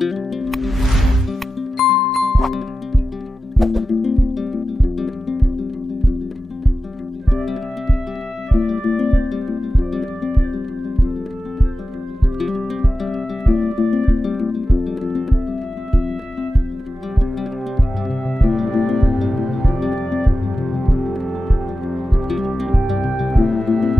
you